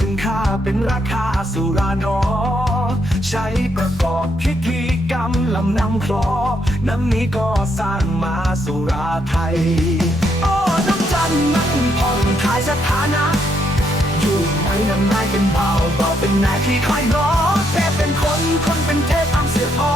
คุณค่าเป็นราคาสุราหนอ ใช้ประกอบพิธีกรรมลำนำคลอ น้ำนี้ก็สร้างมาสุราไทย โอ้น้ำจันนั้นผ่องคลายสถานะอยู่ในน้ำนายเป็นเบาเบาเป็นนายที่คอยล้อเทพเป็นคนคนเป็นเทพตามเสือพอ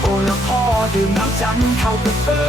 โอ้ละพ่อดื่มน้ำจันทร์เข้ากับเอ่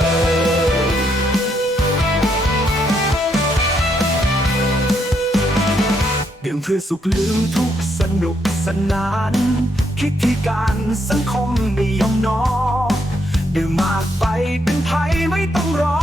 ยดื่มเพื่อสุขลืมทุกสนุกสนาน คิดที่การสังคมนิยมนอดื่มมากไปเป็นภัยไม่ต้องรอ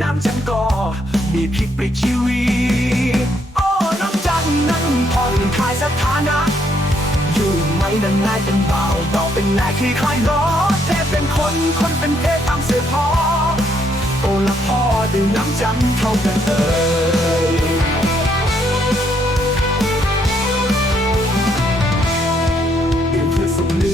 น้ำจันก็มีพิษปชีวิตโอ้น้ำจันนั้นผ่อนคลายสถานะ อยู่ไม่นานนายเป็นเบาต่อเป็นนายที่คอยล้อเทพเป็นคนคนเป็นเทพตามเสือพอโอ้ละพ่อดื่มน้ำจันเข้ากันเอ่ย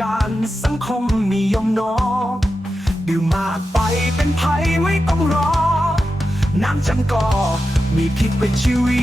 การสังคมมียมนอดื่มมากไปเป็นภัยไม่ต้องรอ น้ำจันก็มีพิษเป็นชีวิ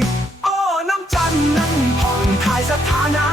ตโอ้น้ำจันนั้นผ่อนคลายสถานะ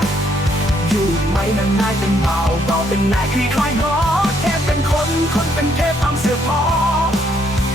อยู่ไม่นานนายเป็นเบาเบาเป็นนายคลี่คลายงอเทพเป็นคนคนเป็นเทพตามเสือพอ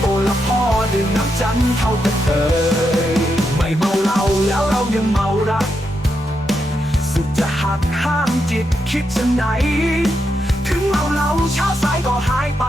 โอ้ละพ่อดื่มน้ำจันเท่ากันเอ่ยไม่เมาเหล้าแล้วเรายัง หักห้ามจิตคิดจะไหน ถึงเมาเหล้าเช้าสายก็หายไป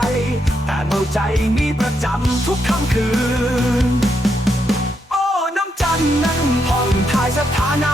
แต่เมาใจมีประจำทุกค่ำคืน โอ้น้ำจันนั้นผ่อนคลายสถานะ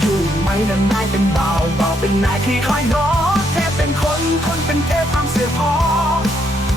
อยู่ไม่นานนายเป็นเบาเบาเป็นนายที่คอยน้อเทพเป็นคนคนเป็นเทพตามเสือพอ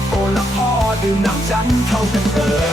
โอ้ละพ่อดื่มน้ำจันเท่ากันเอ่ย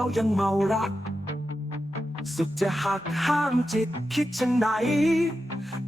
เรายังเมารัก สุดจะหักห้ามจิตคิดชันไหน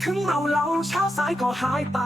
ถึงเมาเหล้าเช้าสายก็หายไป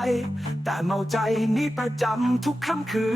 แต่เมาใจนี่ประจำทุกค่ำคื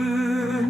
น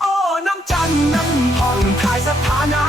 โอ้น้ำจันนั้นผ่อนคลายสถานะ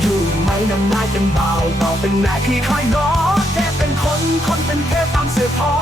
อยู่ไม่นานนายเป็นเบาเบาเป็นนายที่คอยน้อเทพเป็นคนคนเป็นเทพตามเสือพอ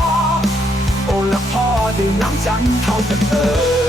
โอ้ละพ่อดื่มน้ำจันเท่ากันเอ่